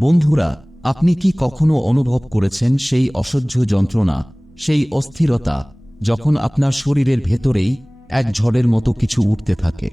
বন্ধুরা, আপনি কি কখনো অনুভব করেছেন সেই অসহ্য যন্ত্রণা, সেই অস্থিরতা, যখন আপনার শরীরের ভেতরেই এক ঝড়ের মতো কিছু উঠতে থাকে?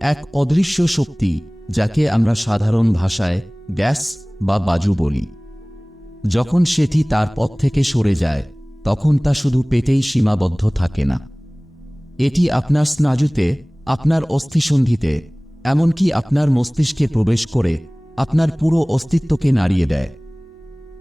এক অদৃশ্য শক্তি, যাকে আমরা সাধারণ ভাষায় গ্যাস বা বাজু বলি। যখন সেটি তার পথ থেকে সরে যায়, তখন তা শুধু পেটেই সীমাবদ্ধ থাকে না। এটি আপনার স্নাজুতে আপনার অস্থিসন্ধিতে, এমনকি আপনার মস্তিষ্কে প্রবেশ করে আপনার পুরো অস্তিত্বকে নাড়িয়ে দেয়।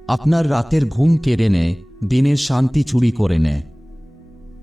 আপনার রাতের ঘুম কেড়ে নেয়, দিনের শান্তি চুরি করে নেয়।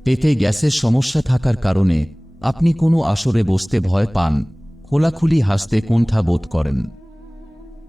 পেটে গ্যাসের সমস্যা থাকার কারণে আপনি কোনো আসরে বসতে ভয় পান, খোলাখুলি হাসতে কুণ্ঠা বোধ করেন।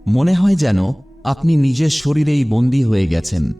মনে হয় যেন আপনি নিজের শরীরেই বন্দী হয়ে গেছেন।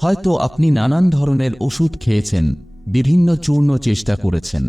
হয়তো আপনি নানান ধরনের ওষুধ খেয়েছেন, বিভিন্ন চূর্ণ চেষ্টা করেছেন।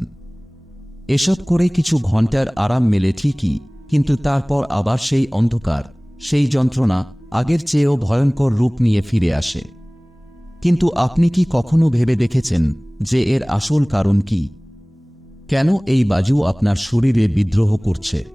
এসব করে কিছু ঘণ্টার আরাম মেলে ঠিকই কিন্তু তারপর আবার সেই অন্ধকার, সেই যন্ত্রণা আগের চেয়েও ভয়ঙ্কর রূপ নিয়ে ফিরে আসে। কিন্তু আপনি কি কখনো ভেবে দেখেছেন যে এর আসল কারণ কি? কেন এই বাজু আপনার শরীরে বিদ্রোহ করছে?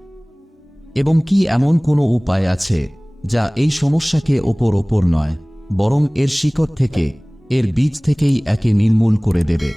এবং কি এমন কোনো উপায় আছে যা এই সমস্যাকে ওপর ওপর নয়, বরং এর শিকড় থেকে, এর বীজ থেকেই একে নির্মূল করে দেবে?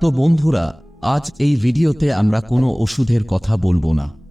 তো বন্ধুরা, আজ এই ভিডিওতে আমরা কোনো ওষুধের কথা বলব না।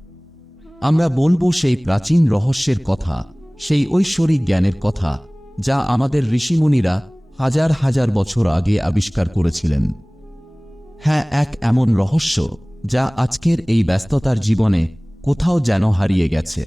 আমরা বলব সেই প্রাচীন রহস্যের কথা, সেই ঐশ্বরিক জ্ঞানের কথা, যা আমাদের ঋষিমুনিরা হাজার হাজার বছর আগে আবিষ্কার করেছিলেন। হ্যাঁ এক এমন রহস্য, যা আজকের এই ব্যস্ততার জীবনে কোথাও যেন হারিয়ে গেছে।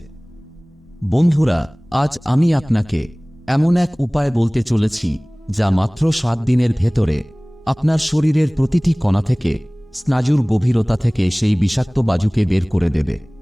বন্ধুরা, আজ আমি আপনাকে এমন এক উপায় বলতে চলেছি, যা মাত্র সাত দিনের ভেতরে আপনার শরীরের প্রতিটি কণা থেকে স্নাজুর গভীরতা থেকে সেই বিষাক্ত বাজুকে বের করে দেবে।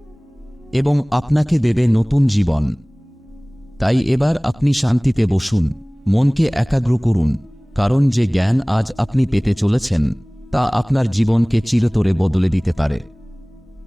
এবং আপনাকে দেবে নতুন জীবন। তাই এবার আপনি শান্তিতে বসুন, মনকে একাগ্র করুন, কারণ যে জ্ঞান আজ আপনি পেতে চলেছেন, তা আপনার জীবনকে চিরতরে বদলে দিতে পারে।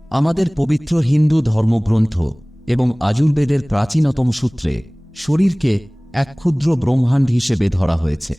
আমাদের পবিত্র হিন্দু ধর্মগ্রন্থ এবং আজুর্বেদের প্রাচীনতম সূত্রে শরীরকে এক ক্ষুদ্র ব্রহ্মাণ্ড হিসেবে ধরা হয়েছে।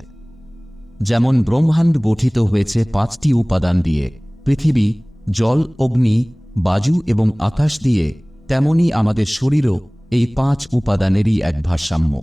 যেমন ব্রহ্মাণ্ড গঠিত হয়েছে পাঁচটি উপাদান দিয়ে, পৃথিবী, জল, অগ্নি বাজু এবং আকাশ দিয়ে তেমনি আমাদের শরীরও এই পাঁচ উপাদানেরই এক ভারসাম্য।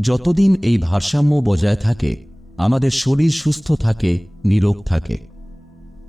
যতদিন এই ভারসাম্য বজায় থাকে, আমাদের শরীর সুস্থ থাকে, নিরোগ থাকে।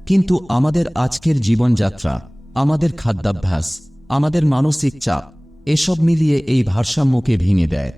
কিন্তু আমাদের আজকের জীবনযাত্রা, আমাদের খাদ্যাভ্যাস, আমাদের মানসিক চাপ, এসব মিলিয়ে এই ভারসাম্যকে ভেঙে দেয়।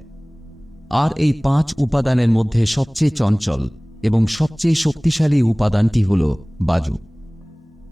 আর এই পাঁচ উপাদানের মধ্যে সবচেয়ে চঞ্চল এবং সবচেয়ে শক্তিশালী উপাদানটি হল বাজু।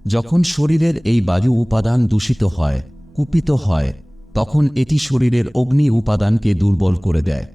যখন শরীরের এই বায়ু উপাদান দূষিত হয় কুপিত হয়, তখন এটি শরীরের অগ্নি উপাদানকে দুর্বল করে দেয়।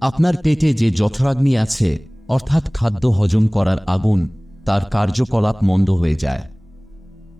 আপনার পেটে যে জঠরাগ্নি আছে, অর্থাৎ খাদ্য হজম করার আগুন, তার কার্যকলাপ মন্দ হয়ে যায়।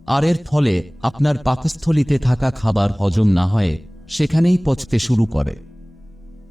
আর এর ফলে আপনার পাকস্থলিতে থাকা খাবার হজম না হয়ে, সেখানেই পচতে শুরু করে।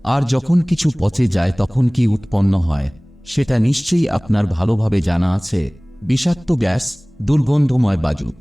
আর যখন কিছু পচে যায়, তখন কি উৎপন্ন হয়, সেটা নিশ্চয়ই আপনার ভালোভাবে জানা আছে। বিষাক্ত গ্যাস, দুর্গন্ধময় বাজু।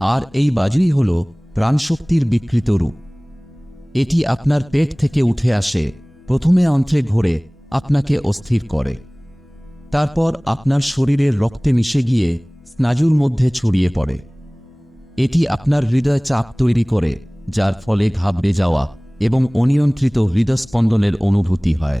আর এই বাজুই হল প্রাণশক্তির বিকৃত রূপ। এটি আপনার পেট থেকে উঠে আসে, প্রথমে অন্ত্রে ঘোরে, আপনাকে অস্থির করে। তারপর আপনার শরীরের রক্তে মিশে গিয়ে স্নাজুর মধ্যে ছড়িয়ে পড়ে। এটি আপনার হৃদয় চাপ তৈরি করে, যার ফলে ঘাবড়ে যাওয়া এবং অনিয়ন্ত্রিত হৃদস্পন্দনের অনুভূতি হয়।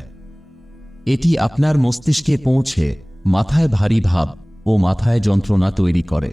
এটি আপনার মস্তিষ্কে পৌঁছে মাথায় ভারী ভাব ও মাথায় যন্ত্রণা তৈরি করে।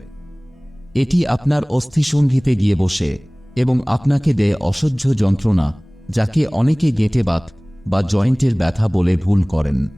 এটি আপনার অস্থিসন্ধিতে গিয়ে বসে এবং আপনাকে দেয় অসহ্য যন্ত্রণা, যাকে অনেকে গেঁটে বাত বা জয়েন্টের ব্যথা বলে ভুল করেন।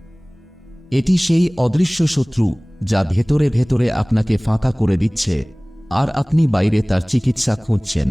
এটি সেই অদৃশ্য শত্রু যা ভেতরে ভেতরে আপনাকে ফাঁকা করে দিচ্ছে, আর আপনি বাইরে তার চিকিৎসা খুঁজছেন।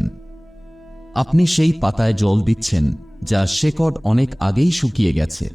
আপনি সেই পাতায় জল দিচ্ছেন, যা শেকড় অনেক আগেই শুকিয়ে গেছে।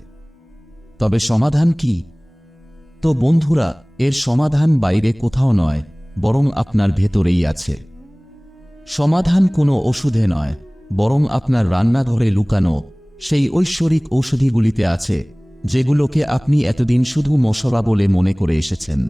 তবে সমাধান কি? তো বন্ধুরা, এর সমাধান বাইরে কোথাও নয়। বরং আপনার ভেতরেই আছে। সমাধান কোনো ওষুধে নয়, বরং আপনার রান্নাঘরে লুকানো সেই ঐশ্বরিক ঔষধিগুলিতে আছে, যেগুলোকে আপনি এতদিন শুধু মশলা বলে মনে করে এসেছেন।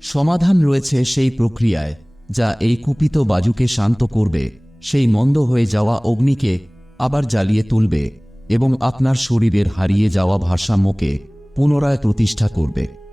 সমাধান রয়েছে সেই প্রক্রিয়ায়, যা এই কুপিত বাজুকে শান্ত করবে, সেই মন্দ হয়ে যাওয়া অগ্নিকে আবার জ্বালিয়ে তুলবে এবং আপনার শরীরের হারিয়ে যাওয়া ভারসাম্যকে পুনরায় প্রতিষ্ঠা করবে।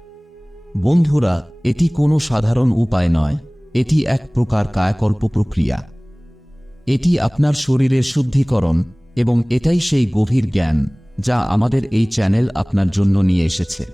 বন্ধুরা, এটি কোনো সাধারণ উপায় নয়। এটি এক প্রকার কায়াকল্প প্রক্রিয়া। এটি আপনার শরীরের শুদ্ধিকরণ এবং এটাই সেই গভীর জ্ঞান যা আমাদের এই চ্যানেল আপনার জন্য নিয়ে এসেছে।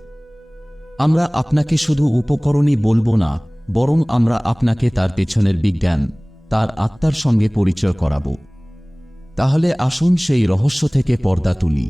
আমরা আপনাকে শুধু উপকরণই বলব না, বরং আমরা আপনাকে তার পেছনের বিজ্ঞান, তার আত্মার সঙ্গে পরিচয় করাবো। তাহলে আসুন সেই রহস্য থেকে পর্দা তুলি।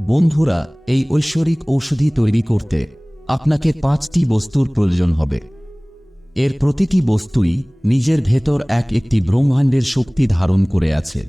বন্ধুরা, এই ঐশ্বরিক ঔষধি তৈরি করতে আপনাকে পাঁচটি বস্তুর প্রয়োজন হবে। এর প্রতিটি বস্তুই নিজের ভেতর এক একটি ব্রহ্মাণ্ডের শক্তি ধারণ করে আছে।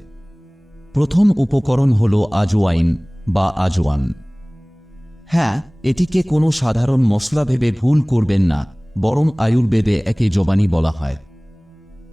প্রথম উপকরণ হল আজওয়াইন বা আজওয়ান হ্যাঁ এটিকে কোনো সাধারণ মশলা ভেবে ভুল করবেন না, বরং আয়ুর্বেদে একে জবানি বলা হয়।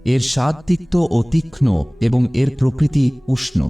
এর স্বাদ তিক্ত ও তীক্ষ্ণ এবং এর প্রকৃতি উষ্ণ।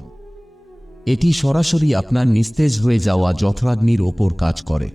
এটি সরাসরি আপনার নিস্তেজ হয়ে যাওয়া যথরাগ্নির ওপর কাজ করে।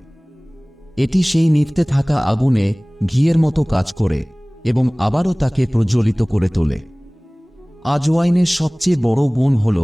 এটি সেই নিত্যে থাকা আগুনে ঘিয়ের মতো কাজ করে এবং আবারও তাকে প্রজ্বলিত করে তোলে। আজওয়াইনের সবচেয়ে বড় গুণ হল,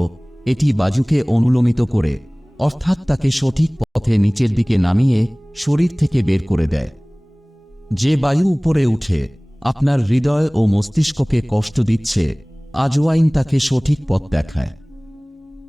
এটি বাজুকে অনুলোমিত করে, অর্থাৎ তাকে সঠিক পথে নিচের দিকে নামিয়ে শরীর থেকে বের করে দেয়। যে বায়ু উপরে উঠে, আপনার হৃদয় ও মস্তিষ্ককে কষ্ট দিচ্ছে, আজওয়াইন তাকে সঠিক পথ দেখায়।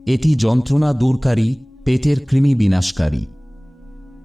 এটি যন্ত্রণা দূরকারী পেটের কৃমি বিনাশকারী।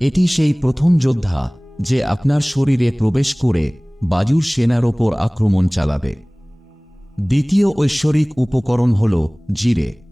এটি সেই প্রথম যোদ্ধা যে আপনার শরীরে প্রবেশ করে বাজুর সেনার ওপর আক্রমণ চালাবে। দ্বিতীয় ঐশ্বরিক উপকরণ হল জিরে।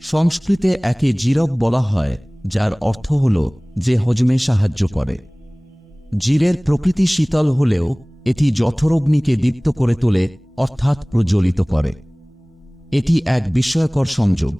সংস্কৃতে একে জিরব বলা হয়, যার অর্থ হল যে হজমে সাহায্য করে। জিরের প্রকৃতি শীতল হলেও এটি জঠরগ্নিকে দীপ্ত করে তোলে, অর্থাৎ প্রজ্বলিত করে। এটি এক বিস্ময়কর সংযোগ।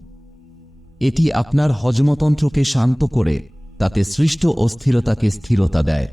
এটি আপনার হজমতন্ত্রকে শান্ত করে তাতে সৃষ্ট অস্থিরতাকে স্থিরতা দেয়।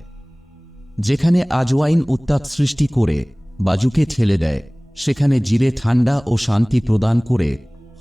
যেখানে আজওয়াইন উত্তাপ সৃষ্টি করে, বাজুকে ঠেলে দেয়, সেখানে জিরে ঠান্ডা ও শান্তি প্রদান করে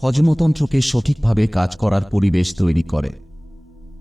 হজমতন্ত্রকে সঠিকভাবে কাজ করার পরিবেশ তৈরি করে।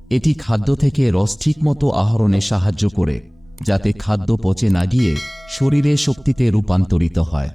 এটি খাদ্য থেকে রস ঠিকমতো আহরণে সাহায্য করে, যাতে খাদ্য পচে না গিয়ে শরীরে শক্তিতে রূপান্তরিত হয়।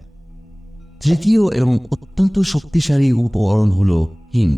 তৃতীয় এবং অত্যন্ত শক্তিশালী উপকরণ হল হিং।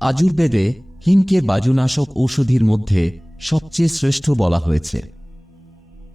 আজুর্বেদে হিংকে বাজুনাশক ঔষধির মধ্যে সবচেয়ে শ্রেষ্ঠ বলা হয়েছে।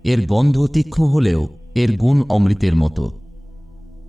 এর গন্ধ তীক্ষ্ণ হলেও এর গুণ অমৃতের মতো।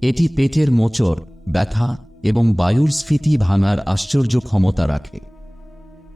এটি পেটের মোচড়, ব্যথা এবং বায়ুর স্ফীতি ভাঙার আশ্চর্য ক্ষমতা রাখে।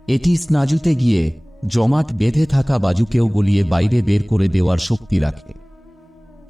এটি স্নাজুতে গিয়ে জমাট বেঁধে থাকা বাজুকেও গলিয়ে বাইরে বের করে দেওয়ার শক্তি রাখে।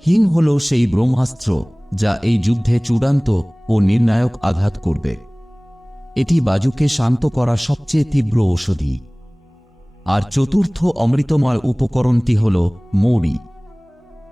হিং হল সেই ব্রহ্মাস্ত্র যা এই যুদ্ধে চূড়ান্ত ও নির্ণায়ক আঘাত করবে। এটি বাজুকে শান্ত করা সবচেয়ে তীব্র ঔষধি। আর চতুর্থ অমৃতময় উপকরণটি হল মৌরি।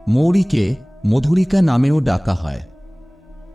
মৌরিকে মধুরিকা নামেও ডাকা হয়।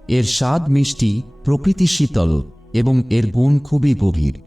এর স্বাদ মিষ্টি, প্রকৃতি শীতল এবং এর গুণ খুবই গভীর।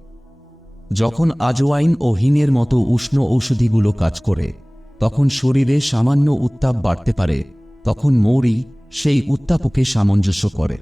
যখন আজওয়াইন ও হিনের মতো উষ্ণ ঔষধিগুলো কাজ করে, তখন শরীরে সামান্য উত্তাপ বাড়তে পারে, তখন মৌরি সেই উত্তাপকে সামঞ্জস্য করে।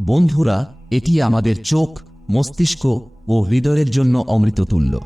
বন্ধুরা, এটি আমাদের চোখ, মস্তিষ্ক ও হৃদয়ের জন্য অমৃততুল্য।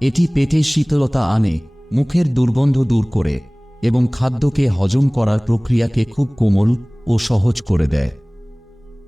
এটি পেটে শীতলতা আনে, মুখের দুর্গন্ধ দূর করে এবং খাদ্যকে হজম করার প্রক্রিয়াকে খুব কোমল ও সহজ করে দেয়।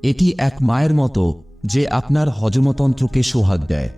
এটি এক মায়ের মতো যে আপনার হজমতন্ত্রকে সোহাগ দেয়।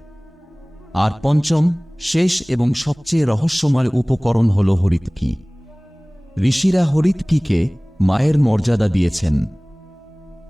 আর পঞ্চম, শেষ এবং সবচেয়ে রহস্যময় উপকরণ হল হরিৎকি। ঋষিরা হরিৎকিকে মায়ের মর্যাদা দিয়েছেন।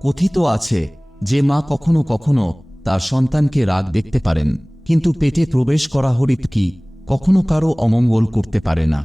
কথিত আছে যে মা কখনো কখনো তার সন্তানকে রাগ দেখতে পারেন, কিন্তু পেটে প্রবেশ করা হরিৎকি কখনো কারও অমঙ্গল করতে পারে না।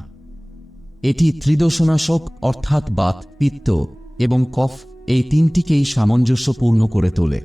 এটি ত্রিদোষনাশক অর্থাৎ বাত, পিত্ত এবং কফ এই তিনটিকেই সামঞ্জস্যপূর্ণ করে তোলে।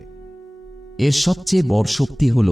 এর সবচেয়ে বড় শক্তি হল,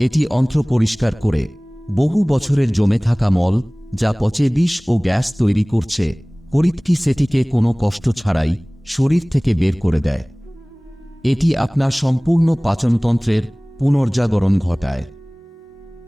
এটি অন্ত্র পরিষ্কার করে, বহু বছরের জমে থাকা মল, যা পচে বিষ ও গ্যাস তৈরি করছে হরিৎকি সেটিকে কোনো কষ্ট ছাড়াই শরীর থেকে বের করে দেয়। এটি আপনার সম্পূর্ণ পাচনতন্ত্রের পুনর্জাগরণ ঘটায়।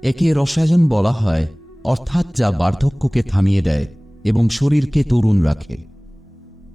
একে রসায়ন বলা হয়, অর্থাৎ যা বার্ধক্যকে থামিয়ে দেয় এবং শরীরকে তরুণ রাখে।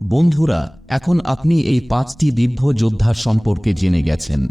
বন্ধুরা, এখন আপনি এই পাঁচটি দিব্য যোদ্ধার সম্পর্কে জেনে গেছেন।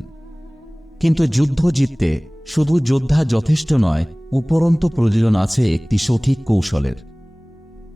কিন্তু যুদ্ধ জিততে শুধু যোদ্ধা যথেষ্ট নয়, উপরন্ত প্রয়োজন আছে একটি সঠিক কৌশলের।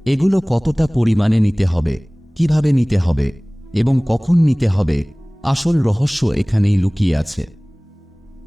এগুলো কতটা পরিমাণে নিতে হবে, কীভাবে নিতে হবে এবং কখন নিতে হবে আসল রহস্য এখানেই লুকিয়ে আছে।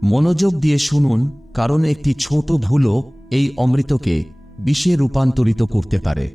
মনোযোগ দিয়ে শুনুন, কারণ একটি ছোট ভুলও এই অমৃতকে বিষে রূপান্তরিত করতে পারে।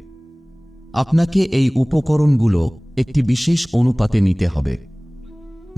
আপনাকে এই উপকরণগুলো একটি বিশেষ অনুপাতে নিতে হবে।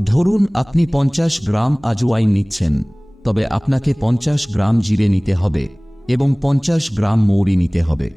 ধরুন, আপনি পঞ্চাশ গ্রাম আজওয়াইন নিচ্ছেন, তবে আপনাকে পঞ্চাশ গ্রাম জিরে নিতে হবে এবং পঞ্চাশ গ্রাম মৌরি নিতে হবে।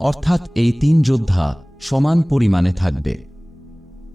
অর্থাৎ এই তিন যোদ্ধা সমান পরিমাণে থাকবে।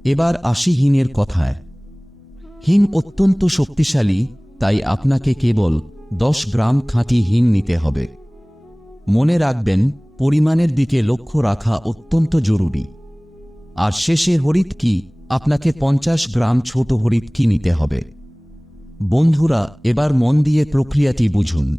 এবার আসি হিনের কথায়। হিং অত্যন্ত শক্তিশালী, তাই আপনাকে কেবল দশ গ্রাম খাঁটি হিং নিতে হবে। মনে রাখবেন, পরিমাণের দিকে লক্ষ্য রাখা অত্যন্ত জরুরি। আর শেষে হরিৎ কি, আপনাকে পঞ্চাশ গ্রাম ছোট হরিৎ কি নিতে হবে। বন্ধুরা, এবার মন দিয়ে প্রক্রিয়াটি বুঝুন।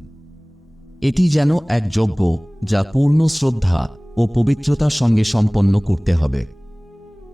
এটি যেন এক যজ্ঞ, যা পূর্ণ শ্রদ্ধা ও পবিত্রতার সঙ্গে সম্পন্ন করতে হবে।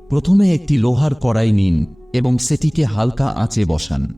প্রথমে একটি লোহার কড়াই নিন এবং সেটিকে হালকা আঁচে বসান।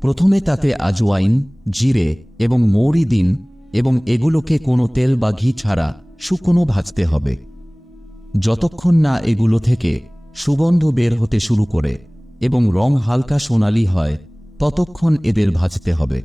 প্রথমে তাতে আজওয়াইন, জিরে এবং মৌরি দিন এবং এগুলোকে কোনো তেল বা ঘি ছাড়া শুকনো ভাজতে হবে। যতক্ষণ না এগুলো থেকে সুগন্ধ বের হতে শুরু করে এবং রং হালকা সোনালি হয়, ততক্ষণ এদের ভাজতে হবে।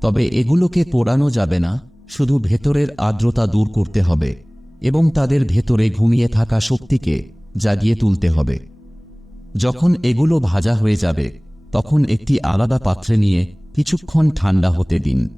তবে এগুলোকে পোড়ানো যাবে না, শুধু ভেতরের আর্দ্রতা দূর করতে হবে এবং তাদের ভেতরে ঘুমিয়ে থাকা শক্তিকে জাগিয়ে তুলতে হবে। যখন এগুলো ভাজা হয়ে যাবে, তখন একটি আলাদা পাত্রে নিয়ে কিছুক্ষণ ঠান্ডা হতে দিন।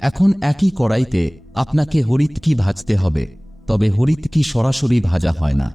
এখন একই কড়াইতে আপনাকে হরিৎকি ভাজতে হবে, তবে হরিৎকি সরাসরি ভাজা হয় না।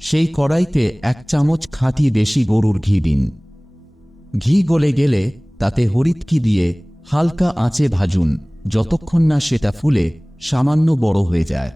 সেই কড়াইতে এক চামচ খাঁটি দেশি গরুর ঘি দিন। ঘি গলে গেলে তাতে হরিৎকি দিয়ে হালকা আঁচে ভাজুন, যতক্ষণ না সেটা ফুলে সামান্য বড় হয়ে যায়।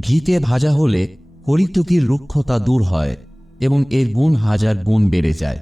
ঘিতে ভাজা হলে হরিতকির রুক্ষতা দূর হয় এবং এর গুণ হাজার গুণ বেড়ে যায়।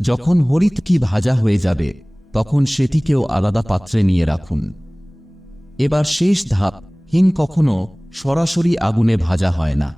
যখন হরিৎকি ভাজা হয়ে যাবে, তখন সেটিকেও আলাদা পাত্রে নিয়ে রাখুন। এবার শেষ ধাপ, হিং কখনো সরাসরি আগুনে ভাজা হয় না।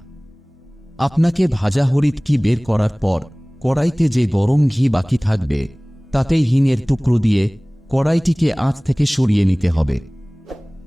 আপনাকে ভাজা হরিৎকি বের করার পর, কড়াইতে যে গরম ঘি বাকি থাকবে, তাতেই হিঙের টুকরো দিয়ে কড়াইটিকে আঁচ থেকে সরিয়ে নিতে হবে।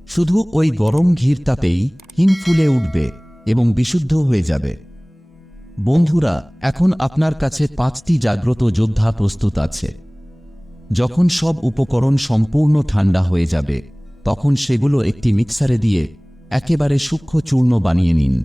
শুধু ওই গরম ঘির তাতেই হিং ফুলে উঠবে। এবং বিশুদ্ধ হয়ে যাবে। বন্ধুরা, এখন আপনার কাছে পাঁচটি জাগ্রত যোদ্ধা প্রস্তুত আছে। যখন সব উপকরণ সম্পূর্ণ ঠান্ডা হয়ে যাবে, তখন সেগুলো একটি মিক্সারে দিয়ে একেবারে সূক্ষ্ম চূর্ণ বানিয়ে নিন।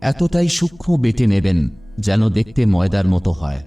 এতটাই সূক্ষ্ম বেটে নেবেন যেন দেখতে ময়দার মতো হয়।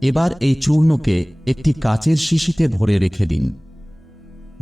এবার এই চূর্ণকে একটি কাচের শিশিতে ভরে রেখে দিন।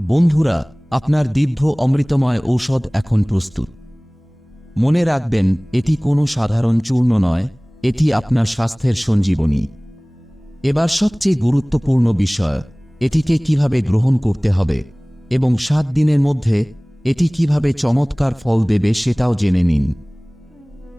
বন্ধুরা, আপনার দীর্ঘ অমৃতময় ঔষধ এখন প্রস্তুত। মনে রাখবেন, এটি কোনো সাধারণ চূর্ণ নয়, এটি আপনার স্বাস্থ্যের সঞ্জীবনী। এবার সবচেয়ে গুরুত্বপূর্ণ বিষয়, এটিকে কীভাবে গ্রহণ করতে হবে, এবং সাত দিনের মধ্যে এটি কীভাবে চমৎকার ফল দেবে সেটাও জেনে নিন।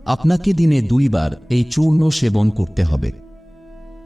আপনাকে দিনে দুইবার এই চূর্ণ সেবন করতে হবে।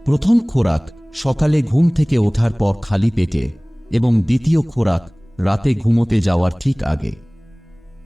প্রথম খোরাক সকালে ঘুম থেকে ওঠার পর খালি পেটে, এবং দ্বিতীয় খোরাক রাতে ঘুমোতে যাওয়ার ঠিক আগে।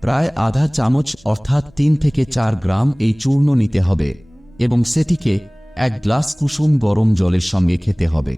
প্রায় আধা চামচ অর্থাৎ তিন থেকে চার গ্রাম এই চূর্ণ নিতে হবে এবং সেটিকে এক গ্লাস কুসুম গরম জলের সঙ্গে খেতে হবে।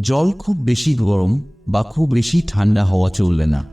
জল খুব বেশি গরম বা খুব বেশি ঠান্ডা হওয়া চলবে না।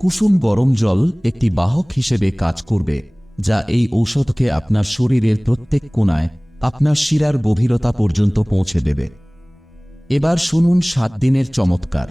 কুসুম গরম জল একটি বাহক হিসেবে কাজ করবে, যা এই ঔষধকে আপনার শরীরের প্রত্যেক কোণায় আপনার শিরার গভীরতা পর্যন্ত পৌঁছে দেবে। এবার শুনুন সাত দিনের চমৎকার।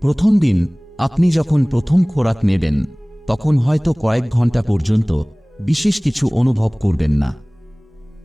প্রথম দিন আপনি যখন প্রথম খোরাক নেবেন, তখন হয়তো কয়েক ঘণ্টা পর্যন্ত বিশেষ কিছু অনুভব করবেন না।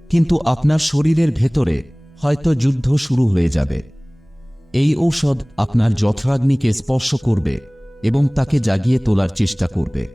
কিন্তু আপনার শরীরের ভেতরে হয়তো যুদ্ধ শুরু হয়ে যাবে। এই ঔষধ আপনার যথরাগ্নিকে স্পর্শ করবে এবং তাকে জাগিয়ে তোলার চেষ্টা করবে।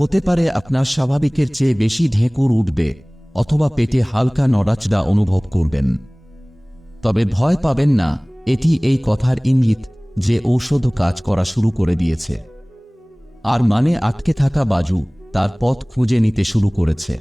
হতে পারে আপনার স্বাভাবিকের চেয়ে বেশি ঢেঁকুর উঠবে অথবা পেটে হালকা নড়াচড়া অনুভব করবেন। তবে ভয় পাবেন না, এটি এই কথার ইঙ্গিত। যে ঔষধ কাজ করা শুরু করে দিয়েছে। আর মানে আটকে থাকা বাজু তার পথ খুঁজে নিতে শুরু করেছে।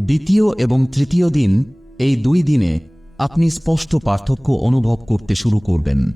দ্বিতীয় এবং তৃতীয় দিন, এই দুই দিনে, আপনি স্পষ্ট পার্থক্য অনুভব করতে শুরু করবেন।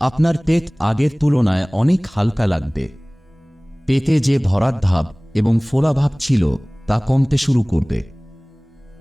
আপনার পেট আগের তুলনায় অনেক হালকা লাগবে। পেটে যে ভরার ধাপ এবং ফোলাভাব ছিল তা কমতে শুরু করবে।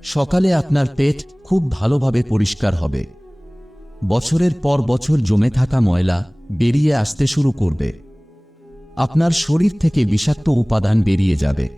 সকালে আপনার পেট খুব ভালোভাবে পরিষ্কার হবে। বছরের পর বছর জমে থাকা ময়লা বেরিয়ে আসতে শুরু করবে। আপনার শরীর থেকে বিষাক্ত উপাদান বেরিয়ে যাবে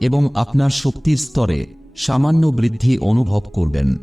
এবং আপনার শক্তির স্তরে সামান্য বৃদ্ধি অনুভব করবেন।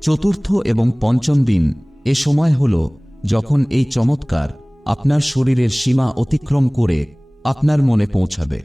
চতুর্থ এবং পঞ্চম দিন এ সময় হল যখন এই চমৎকার আপনার শরীরের সীমা অতিক্রম করে আপনার মনে পৌঁছাবে।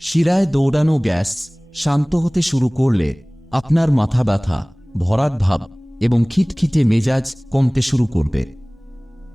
শিরায় দৌড়ানো গ্যাস শান্ত হতে শুরু করলে আপনার মাথা ব্যথা, ভরাট ভাব এবং খিটখিটে মেজাজ কমতে শুরু করবে।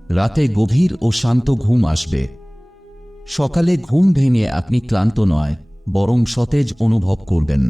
রাতে গভীর ও শান্ত ঘুম আসবে। সকালে ঘুম ভেঙে আপনি ক্লান্ত নয়, বরং সতেজ অনুভব করবেন।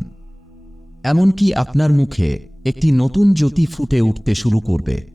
এমনকি আপনার মুখে একটি নতুন জ্যোতি ফুটে উঠতে শুরু করবে।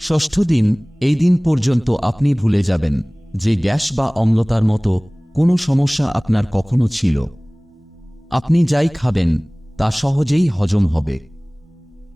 ষষ্ঠ দিন, এই দিন পর্যন্ত আপনি ভুলে যাবেন যে গ্যাস বা অম্লতার মতো কোনো সমস্যা আপনার কখনো ছিল। আপনি যাই খাবেন, তা সহজেই হজম হবে।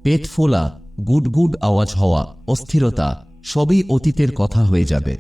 পেট ফোলা, গুড গুড আওয়াজ হওয়া, অস্থিরতা, সবই অতীতের কথা হয়ে যাবে।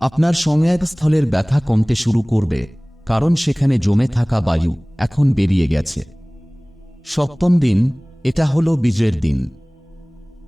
আপনার সংয়াগস্থলের ব্যথা কমতে শুরু করবে, কারণ সেখানে জমে থাকা বায়ু এখন বেরিয়ে গেছে। সপ্তম দিন, এটা হল বিজয়ের দিন।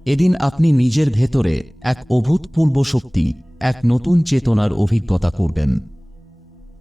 এদিন আপনি নিজের ভেতরে এক অভূতপূর্ব শক্তি, এক নতুন চেতনার অভিজ্ঞতা করবেন।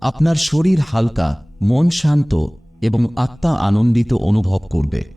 আপনার শরীর হালকা, মন শান্ত এবং আত্মা আনন্দিত অনুভব করবে।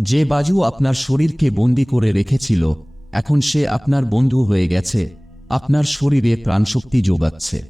যে বাজু আপনার শরীরকে বন্দি করে রেখেছিল, এখন সে আপনার বন্ধু হয়ে গেছে, আপনার শরীরে প্রাণশক্তি যোগাচ্ছে।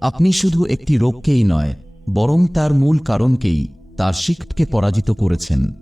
আপনি শুধু একটি রোগকেই নয়, বরং তার মূল কারণকেই, তার শিক্ষকে পরাজিত করেছেন।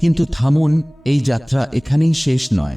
কিন্তু থামুন, এই যাত্রা এখানেই শেষ নয়।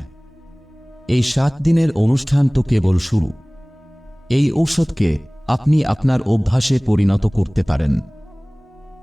এই সাত দিনের অনুষ্ঠান তো কেবল শুরু। এই ঔষধকে আপনি আপনার অভ্যাসে পরিণত করতে পারেন।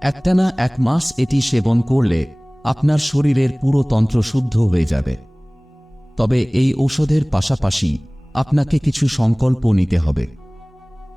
একটানা এক মাস এটি সেবন করলে আপনার শরীরের পুরো তন্ত্র শুদ্ধ হয়ে যাবে। তবে এই ঔষধের পাশাপাশি আপনাকে কিছু সংকল্প নিতে হবে।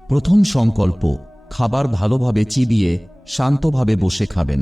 প্রথম সংকল্প, খাবার ভালোভাবে চিবিয়ে শান্তভাবে বসে খাবেন।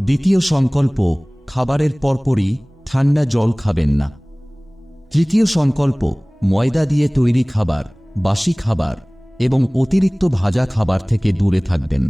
দ্বিতীয় সংকল্প, খাবারের পরপরই ঠান্ডা জল খাবেন না। তৃতীয় সংকল্প, ময়দা দিয়ে তৈরি খাবার, বাসি খাবার এবং অতিরিক্ত ভাজা খাবার থেকে দূরে থাকবেন।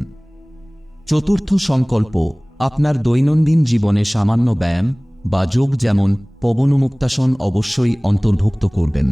চতুর্থ সংকল্প আপনার দৈনন্দিন জীবনে সামান্য ব্যায়াম বা যোগ যেমন পবনমুক্তাসন অবশ্যই অন্তর্ভুক্ত করবেন।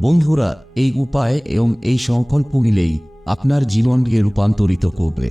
বন্ধুরা, এই উপায় এবং এই সংকল্প মিলেই আপনার জীবনকে রূপান্তরিত করবে।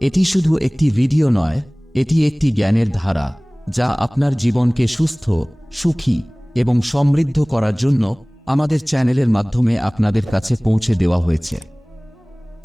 এটি শুধু একটি ভিডিও নয়, এটি একটি জ্ঞানের ধারা যা আপনার জীবনকে সুস্থ, সুখী এবং সমৃদ্ধ করার জন্য আমাদের চ্যানেলের মাধ্যমে আপনাদের কাছে পৌঁছে দেওয়া হয়েছে।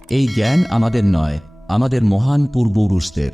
এই জ্ঞান আমাদের নয় আমাদের মহান পূর্বপুরুষদের।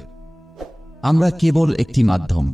আমরা কেবল একটি মাধ্যম।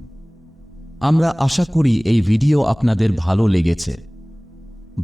আমরা আশা করি এই ভিডিও আপনাদের ভালো লেগেছে।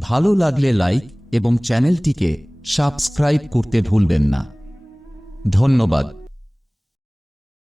ভালো লাগলে লাইক এবং চ্যানেলটিকে সাবস্ক্রাইব করতে ভুলবেন না। ধন্যবাদ।